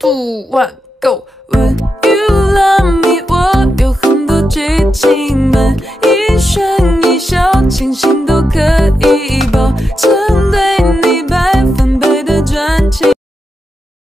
two one go。When you love me，我有很多剧情们，一瞬一笑，清深都可以保证对你百分百的专情。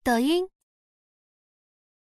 抖音。